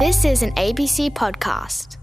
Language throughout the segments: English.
This is an ABC podcast.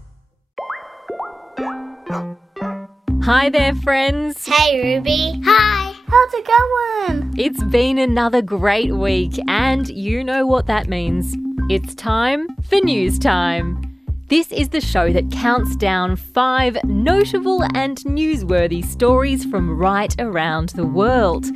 Hi there, friends. Hey, Ruby. Hi. How's it going? It's been another great week, and you know what that means. It's time for news time. This is the show that counts down five notable and newsworthy stories from right around the world.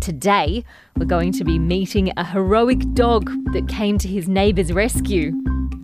Today, we're going to be meeting a heroic dog that came to his neighbour's rescue.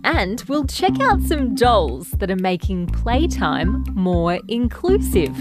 And we'll check out some dolls that are making playtime more inclusive.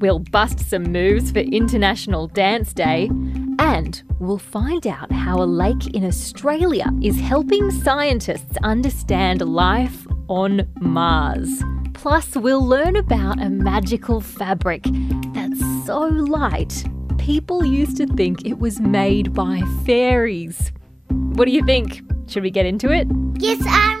We'll bust some moves for International Dance Day. And we'll find out how a lake in Australia is helping scientists understand life on Mars. Plus, we'll learn about a magical fabric that's so light, people used to think it was made by fairies. What do you think? Should we get into it? Yes, I'm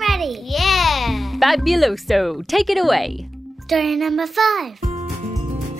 ready. Yeah. Fabuloso, take it away. Story number five.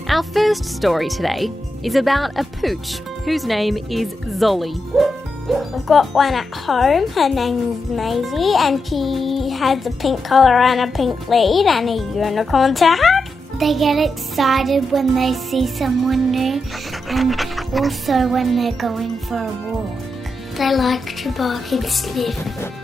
Our first story today is about a pooch whose name is Zolly. I've got one at home. Her name's Maisie, and she has a pink collar and a pink lead and a unicorn tag. They get excited when they see someone new and also when they're going for a walk. They like to bark and sniff.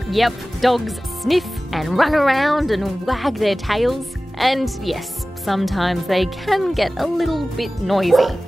Yep, dogs sniff and run around and wag their tails. And yes, sometimes they can get a little bit noisy.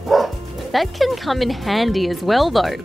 That can come in handy as well, though.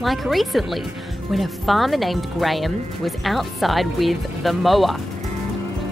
Like recently, when a farmer named Graham was outside with the mower.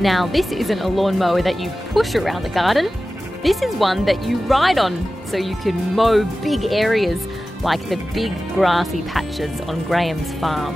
Now, this isn't a lawnmower that you push around the garden. This is one that you ride on so you can mow big areas like the big grassy patches on Graham's farm.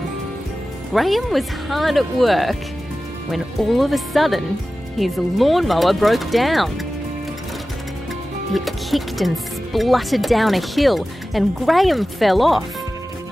Graham was hard at work when all of a sudden his lawnmower broke down. It kicked and spluttered down a hill, and Graham fell off.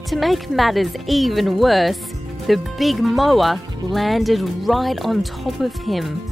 To make matters even worse, the big mower landed right on top of him.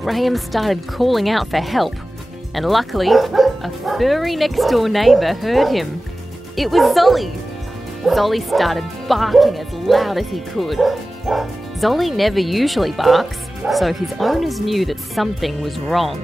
Graham started calling out for help, and luckily, a furry next door neighbour heard him. It was Zolly. Zolly started barking as loud as he could. Zolly never usually barks, so his owners knew that something was wrong.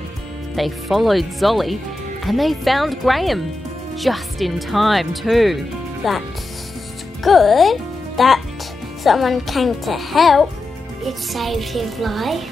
They followed Zolly and they found Graham. Just in time, too. That's good that someone came to help. It saved his life.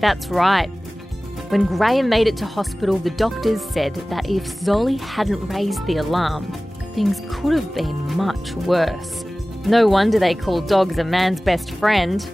That's right. When Graham made it to hospital, the doctors said that if Zolly hadn't raised the alarm, things could have been much worse. No wonder they call dogs a man's best friend.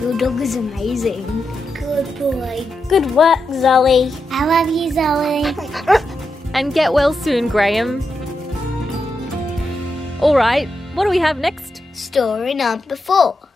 Your dog is amazing. Good boy. Good work, Zolly. I love you, Zoe. And get well soon, Graham. All right, what do we have next? Story number four.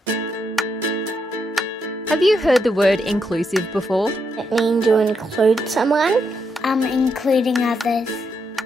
Have you heard the word inclusive before? It means you include someone. I'm including others.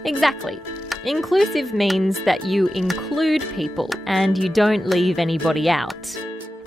Exactly. Inclusive means that you include people and you don't leave anybody out.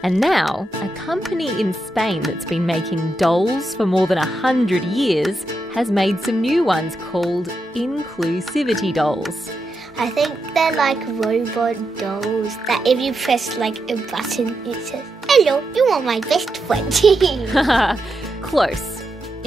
And now, a company in Spain that's been making dolls for more than a hundred years has made some new ones called inclusivity dolls. I think they're like robot dolls that if you press like a button, it says, Hello, you are my best friend. Close.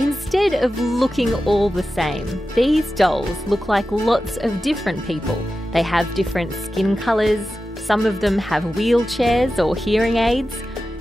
Instead of looking all the same, these dolls look like lots of different people. They have different skin colours, some of them have wheelchairs or hearing aids,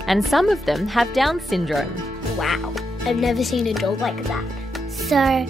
and some of them have Down syndrome. wow, I've never seen a doll like that. So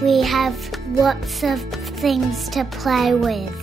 we have lots of things to play with.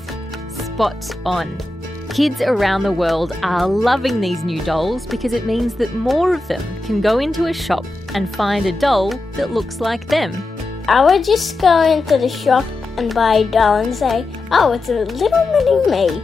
Spot on. Kids around the world are loving these new dolls because it means that more of them can go into a shop and find a doll that looks like them. I would just go into the shop and buy a doll and say, oh, it's a little mini me.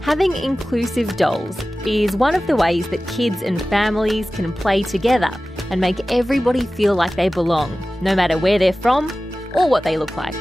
Having inclusive dolls is one of the ways that kids and families can play together and make everybody feel like they belong, no matter where they're from or what they look like.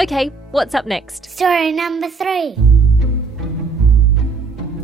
Okay, what's up next? Story number three.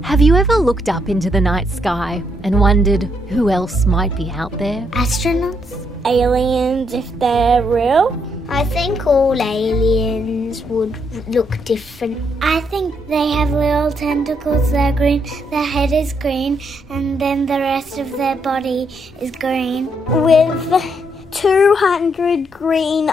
Have you ever looked up into the night sky and wondered who else might be out there? Astronauts? aliens if they're real? I think all aliens would look different. I think they have little tentacles, they're green, their head is green, and then the rest of their body is green. With 200 green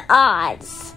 eyes.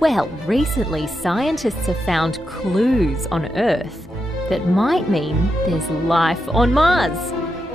Well, recently scientists have found clues on Earth that might mean there's life on Mars.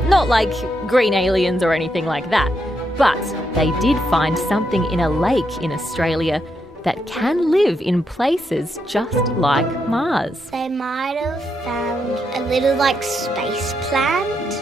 Not like green aliens or anything like that, but they did find something in a lake in Australia that can live in places just like Mars. They might have found a little like space plant.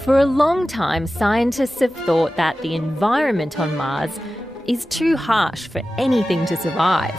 For a long time, scientists have thought that the environment on Mars is too harsh for anything to survive.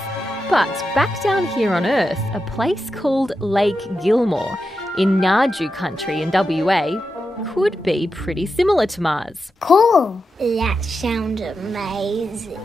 But back down here on Earth, a place called Lake Gilmore in Ngadju country in WA could be pretty similar to Mars. Cool. That sounds amazing.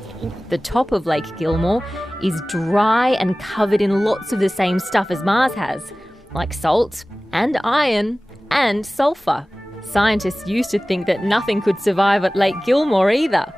The top of Lake Gilmore is dry and covered in lots of the same stuff as Mars has, like salt and iron and sulfur. Scientists used to think that nothing could survive at Lake Gilmore either.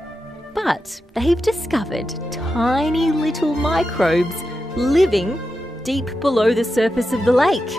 But they've discovered tiny little microbes living deep below the surface of the lake.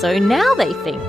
So now they think,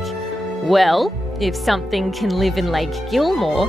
well, if something can live in Lake Gilmore,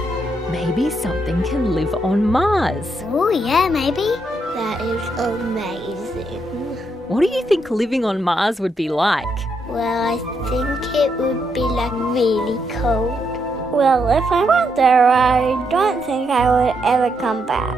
maybe something can live on Mars. Oh, yeah, maybe. That is amazing. What do you think living on Mars would be like? Well, I think it would be like really cold. Well, if I went there, I don't think I would ever come back.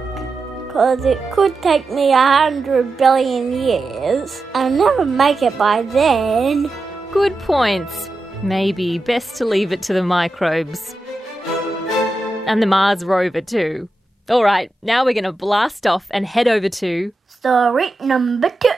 Because it could take me a hundred billion years. I'll never make it by then. Good points. Maybe best to leave it to the microbes. And the Mars rover, too. All right, now we're going to blast off and head over to. Story number two.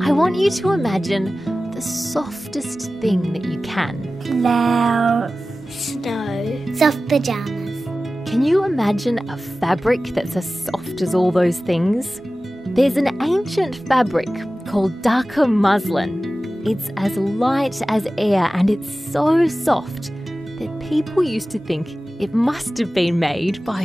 I want you to imagine the softest thing that you can. Clouds. Snow. Soft pajamas. Can you imagine a fabric that's as soft as all those things? There's an ancient fabric called Dhaka muslin. It's as light as air and it's so soft that people used to think it must have been made by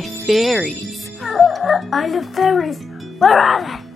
fairies. I love fairies. Where are they?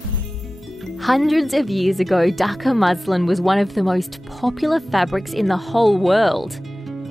Hundreds of years ago, Dhaka muslin was one of the most popular fabrics in the whole world.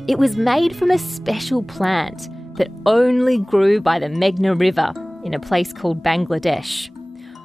It was made from a special plant that only grew by the Meghna River in a place called Bangladesh.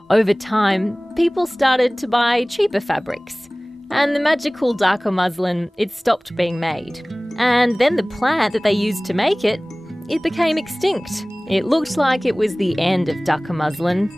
Over time, people started to buy cheaper fabrics, and the magical Dhaka muslin it stopped being made. And then the plant that they used to make it, it became extinct. It looked like it was the end of Dhaka muslin,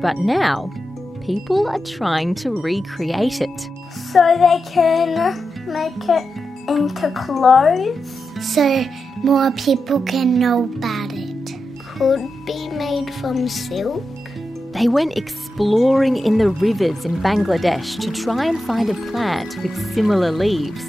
but now people are trying to recreate it. So they can make it into clothes. So more people can know about it. Could be made from silk. They went exploring in the rivers in Bangladesh to try and find a plant with similar leaves.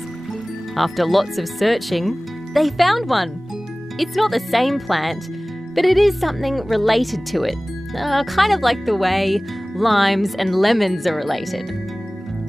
After lots of searching, they found one. It's not the same plant, but it is something related to it, uh, kind of like the way limes and lemons are related.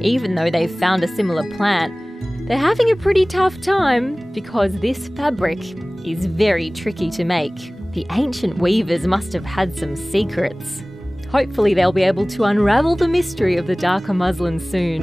Even though they've found a similar plant, they're having a pretty tough time because this fabric is very tricky to make. The ancient weavers must have had some secrets. Hopefully, they'll be able to unravel the mystery of the Dhaka muslin soon.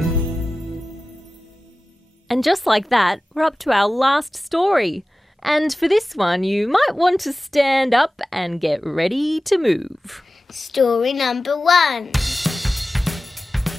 And just like that, we're up to our last story. And for this one, you might want to stand up and get ready to move. Story number one.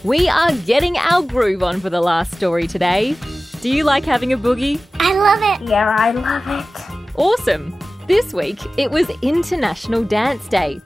We are getting our groove on for the last story today. Do you like having a boogie? I love it. Yeah, I love it. Awesome! This week it was International Dance Day.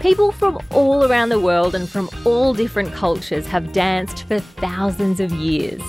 People from all around the world and from all different cultures have danced for thousands of years.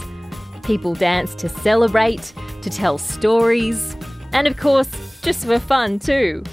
People dance to celebrate, to tell stories, and of course, just for fun too.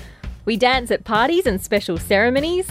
We dance at parties and special ceremonies,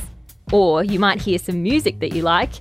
or you might hear some music that you like,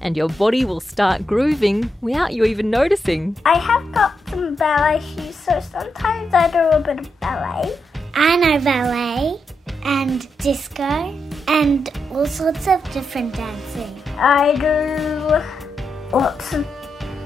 and your body will start grooving without you even noticing. I have got some ballet shoes, so sometimes I do a bit of ballet. I know ballet and disco and all sorts of different dancing. I do lots of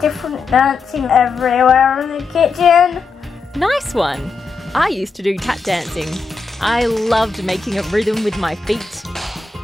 different dancing everywhere in the kitchen. Nice one! I used to do tap dancing. I loved making a rhythm with my feet.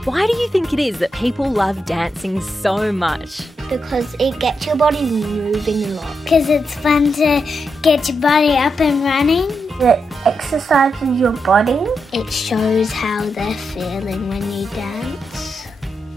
Why do you think it is that people love dancing so much? Because it gets your body moving a lot. Because it's fun to get your body up and running. It exercises your body. It shows how they're feeling when you dance.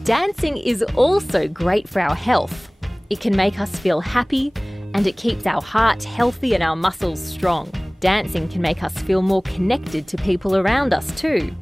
Dancing is also great for our health. It can make us feel happy and it keeps our heart healthy and our muscles strong. Dancing can make us feel more connected to people around us too.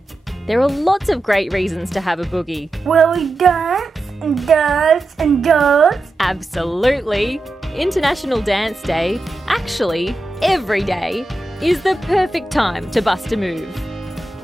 There are lots of great reasons to have a boogie. Will we dance and dance and dance? Absolutely. International Dance Day, actually, every day, is the perfect time to bust a move.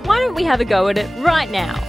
Why don't we have a go at it right now?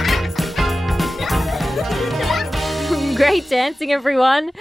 Great dancing, everyone.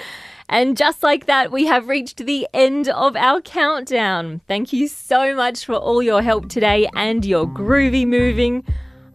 And just like that, we have reached the end of our countdown. Thank you so much for all your help today and your groovy moving.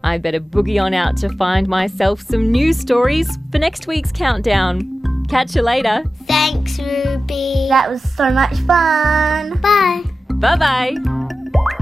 I better boogie on out to find myself some new stories for next week's countdown. Catch you later. Thanks, Ruby. That was so much fun. Bye. Bye bye.